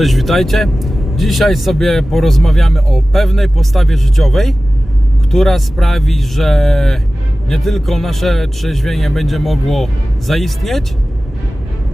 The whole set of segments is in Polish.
Cześć, witajcie. Dzisiaj sobie porozmawiamy o pewnej postawie życiowej, która sprawi, że nie tylko nasze trzeźwienie będzie mogło zaistnieć,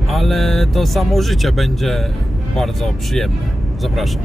ale to samo życie będzie bardzo przyjemne. Zapraszam.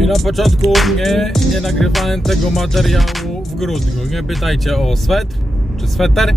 I na początku nie, nie nagrywałem tego materiału w grudniu. Nie pytajcie o swetr czy sweter.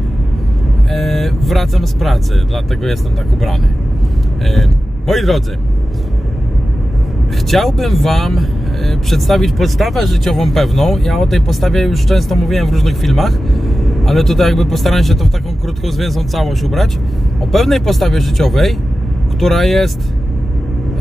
Wracam z pracy, dlatego jestem tak ubrany. E, moi drodzy, chciałbym Wam e, przedstawić podstawę życiową pewną. Ja o tej postawie już często mówiłem w różnych filmach, ale tutaj jakby postaram się to w taką krótką, zwięzłą całość ubrać. O pewnej postawie życiowej, która jest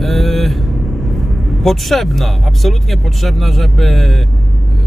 e, potrzebna, absolutnie potrzebna, żeby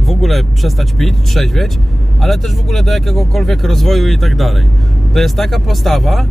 w ogóle przestać pić, trzeźwieć, ale też w ogóle do jakiegokolwiek rozwoju i tak dalej. To jest taka postawa,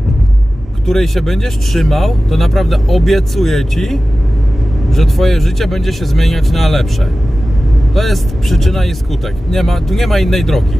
której się będziesz trzymał, to naprawdę obiecuję Ci, że Twoje życie będzie się zmieniać na lepsze. To jest przyczyna i skutek. Nie ma, tu nie ma innej drogi.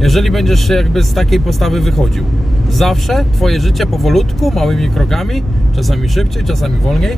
Jeżeli będziesz się jakby z takiej postawy wychodził, zawsze Twoje życie powolutku, małymi krokami, czasami szybciej, czasami wolniej,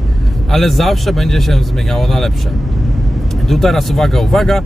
ale zawsze będzie się zmieniało na lepsze. Tu teraz uwaga, uwaga,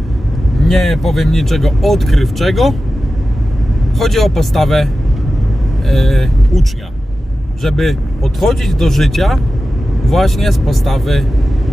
nie powiem niczego odkrywczego. Chodzi o postawę e, ucznia, żeby podchodzić do życia właśnie z postawy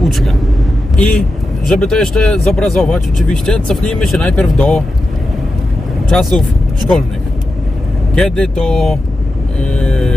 ucznia. I żeby to jeszcze zobrazować, oczywiście, cofnijmy się najpierw do czasów szkolnych. Kiedy to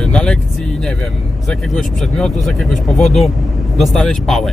yy, na lekcji, nie wiem, z jakiegoś przedmiotu, z jakiegoś powodu dostałeś pałę.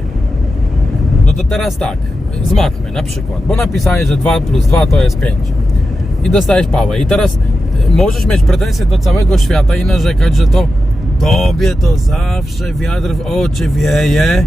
No to teraz tak, z matmy na przykład, bo napisałeś, że 2 plus 2 to jest 5 i dostałeś pałę. I teraz y, możesz mieć pretensje do całego świata i narzekać, że to tobie to zawsze wiatr w oczy wieje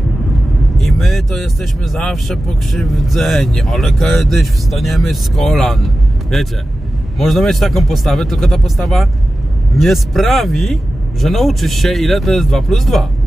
i my to jesteśmy zawsze pokrzywdzeni, ale kiedyś wstaniemy z kolan. Wiecie, można mieć taką postawę, tylko ta postawa nie sprawi, że nauczysz się ile to jest 2 plus 2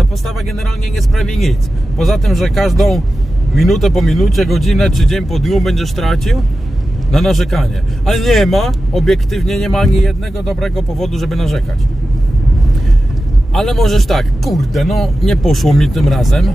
ta postawa generalnie nie sprawi nic. Poza tym, że każdą minutę po minucie, godzinę czy dzień po dniu będziesz tracił na narzekanie. Ale nie ma, obiektywnie nie ma ani jednego dobrego powodu, żeby narzekać. Ale możesz tak, kurde, no nie poszło mi tym razem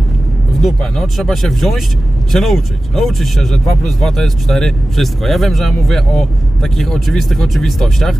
w dupę, no trzeba się wziąć, się nauczyć. Nauczyć się, że 2 plus 2 to jest 4, wszystko. Ja wiem, że ja mówię o takich oczywistych oczywistościach,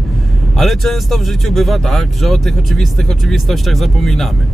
ale często w życiu bywa tak, że o tych oczywistych oczywistościach zapominamy.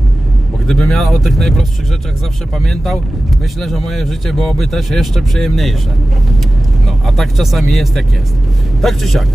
Bo gdybym ja o tych najprostszych rzeczach zawsze pamiętał, myślę, że moje życie byłoby też jeszcze przyjemniejsze. No, a tak czasami jest jak jest. Tak czy siak.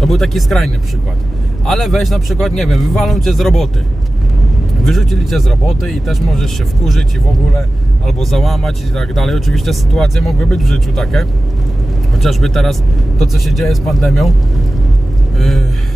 To był taki skrajny przykład. Ale weź na przykład, nie wiem, wywalą cię z roboty. Wyrzucili cię z roboty i też możesz się wkurzyć i w ogóle albo załamać i tak dalej. Oczywiście sytuacje mogły być w życiu takie. Chociażby teraz to, co się dzieje z pandemią. Yy,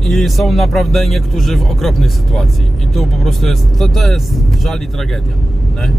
I są naprawdę niektórzy w okropnej sytuacji. I tu po prostu jest, to, to jest żal i tragedia. Nie?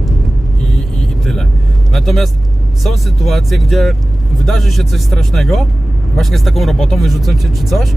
I, i, I tyle. Natomiast są sytuacje, gdzie wydarzy się coś strasznego, właśnie z taką robotą, wyrzucą cię czy coś,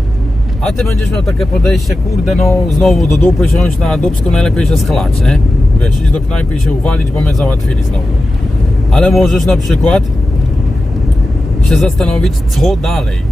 a ty będziesz miał takie podejście, kurde, no znowu do dupy siąść na dupsku, najlepiej się schlać, nie? Wiesz, iść do knajpy i się uwalić, bo mnie załatwili znowu. Ale możesz na przykład się zastanowić, co dalej.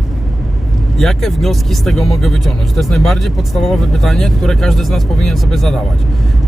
Jakie wnioski z tego mogę wyciągnąć? To jest najbardziej podstawowe pytanie, które każdy z nas powinien sobie zadawać.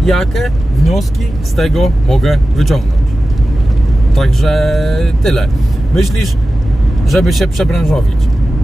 Jakie wnioski z tego mogę wyciągnąć? Także tyle. Myślisz, żeby się przebranżowić.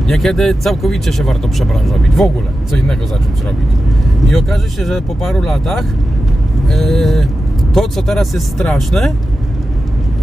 Niekiedy całkowicie się warto przebranżowić. W ogóle co innego zacząć robić. I okaże się, że po paru latach yy, to, co teraz jest straszne,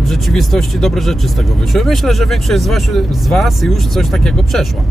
w rzeczywistości dobre rzeczy z tego wyszły. Myślę, że większość z was, z was już coś takiego przeszła.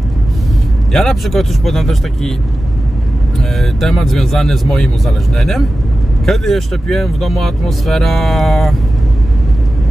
Ja na przykład już podam też taki e, temat związany z moim uzależnieniem. Kiedy jeszcze piłem w domu atmosfera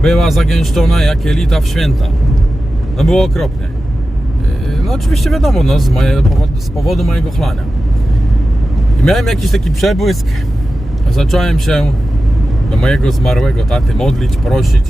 była zagęszczona jak jelita w święta. No było okropnie. E, No oczywiście wiadomo, no, z, moje, z powodu mojego chlania. I miałem jakiś taki przebłysk. Zacząłem się do mojego zmarłego taty modlić, prosić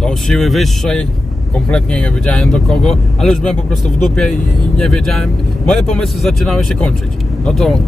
do siły wyższej. Kompletnie nie wiedziałem do kogo, ale już byłem po prostu w dupie i, nie wiedziałem. Moje pomysły zaczynały się kończyć. No to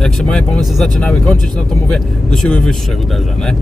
jak się moje pomysły zaczynały kończyć, no to mówię, do siły wyższej uderzę, nie?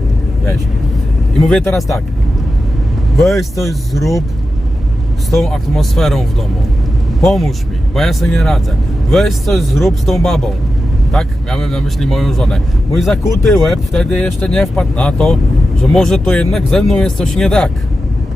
Weź. I mówię teraz tak. Weź coś zrób z tą atmosferą w domu. pomóż mi, bo ja sobie nie radzę. Weź coś zrób z tą babą. Tak? Miałem na myśli moją żonę. Mój zakuty łeb wtedy jeszcze nie wpadł na to, że może to jednak ze mną jest coś nie tak.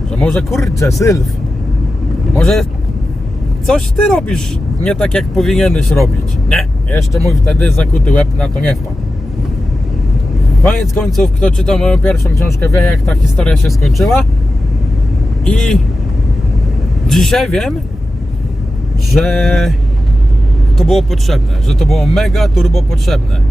Że może kurczę, Sylw, może coś ty robisz nie tak jak powinieneś robić. Nie, jeszcze mój wtedy zakuty łeb na to nie wpadł. Koniec końców, kto czytał moją pierwszą książkę wie jak ta historia się skończyła i dzisiaj wiem, że to było potrzebne, że to było mega turbo potrzebne.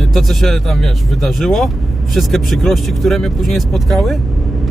Yy, To, co się tam, wiesz, wydarzyło, wszystkie przykrości, które mnie później spotkały,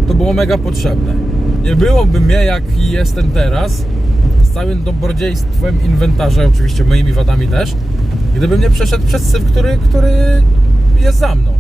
to było mega potrzebne. Nie byłoby mnie, jak jestem teraz, z całym dobrodziejstwem inwentarza, oczywiście moimi wadami też, gdybym nie przeszedł przez syf, który, który jest za mną.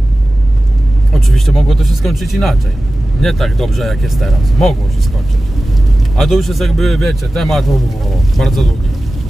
Oczywiście mogło to się skończyć inaczej. Nie tak dobrze, jak jest teraz. Mogło się skończyć. A to już jest jakby, wiecie, temat o, bardzo długi.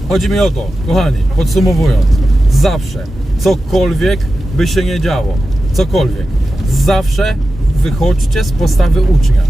Chodzi mi o to, kochani, podsumowując, zawsze, cokolwiek by się nie działo, cokolwiek, zawsze wychodźcie z postawy ucznia.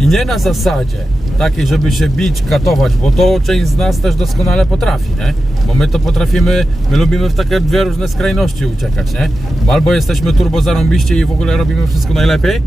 I nie na zasadzie takiej, żeby się bić, katować, bo to część z nas też doskonale potrafi, nie? Bo my to potrafimy, my lubimy w takie dwie różne skrajności uciekać, nie? Bo albo jesteśmy turbo zarąbiście i w ogóle robimy wszystko najlepiej,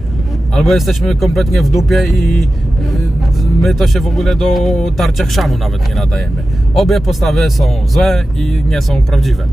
albo jesteśmy kompletnie w dupie i y, my to się w ogóle do tarcia chrzanu nawet nie nadajemy. Obie postawy są złe i nie są prawdziwe.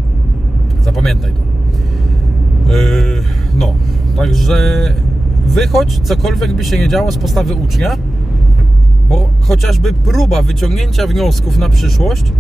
Zapamiętaj to. Yy, no, także wychodź, cokolwiek by się nie działo z postawy ucznia, bo chociażby próba wyciągnięcia wniosków na przyszłość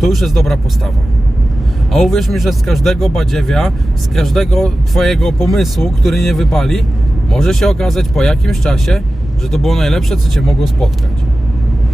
to już jest dobra postawa. A uwierz mi, że z każdego badziewia, z każdego Twojego pomysłu, który nie wypali, może się okazać po jakimś czasie, że to było najlepsze, co Cię mogło spotkać.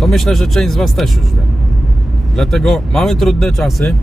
To myślę, że część z Was też już wie. Dlatego mamy trudne czasy.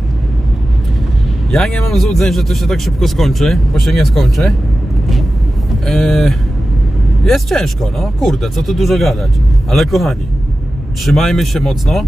Ja nie mam złudzeń, że to się tak szybko skończy, bo się nie skończy. Eee, jest ciężko, no kurde, co tu dużo gadać. Ale kochani, trzymajmy się mocno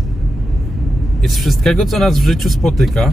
i z wszystkiego, co nas w życiu spotyka,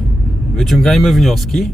wyciągajmy wnioski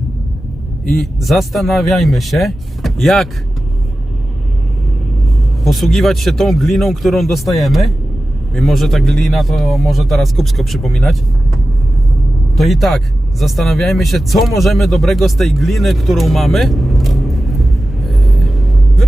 i zastanawiajmy się, jak posługiwać się tą gliną, którą dostajemy. Mimo, że ta glina to może teraz kupsko przypominać, to i tak zastanawiajmy się, co możemy dobrego z tej gliny, którą mamy,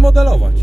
wymodelować.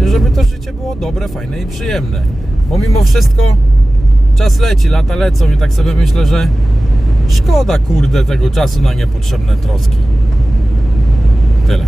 Yy, Żeby to życie było dobre, fajne i przyjemne. Bo mimo wszystko czas leci, lata lecą i tak sobie myślę, że szkoda kurde tego czasu na niepotrzebne troski. Tyle.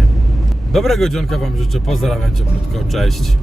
Dobrego dzionka Wam życzę, pozdrawiam cieplutko, cześć.